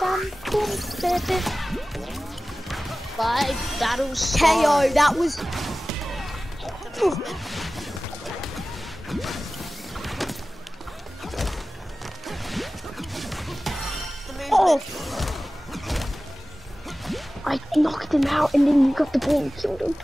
bam, boom, baby. Bye, battle KO, that was. Oh! I knocked him out and then you got the ball and killed him.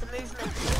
The movement.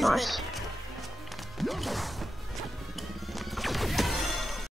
Nice.